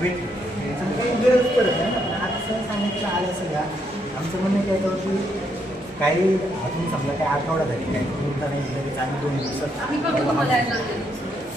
भेट काही गरज पडत नाही ना आता असं सांगितलं आलं सगळ्या आमचं म्हणणं काय होतं की काही अजून समजा काही आठवडा झाली काही बोलता नाही लगेच आम्ही दोन दिवसात.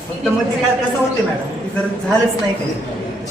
फक्त मग ते काय कसं होते मॅडम की जर झालंच नाही काही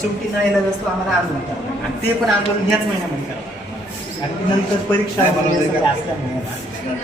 शेवटी नाही लागत असतो आम्हाला आंदोलन लागतं. आणि ते पण आंदोलन ह्याच महिन्यामध्ये करावं लागतं. आणि नंतर परीक्षा असल्यामुळे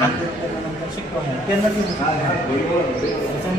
आंदोलन शिकवणार त्यांना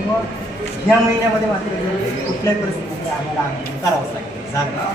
मग त्याच्यामुळं ह्या महिन्यामध्ये मात्र कुठल्याही परिस्थितीत आम्हाला करावंच लागेल जागा.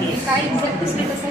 विषय काय एक्झॅक्ट स्टेटस आहे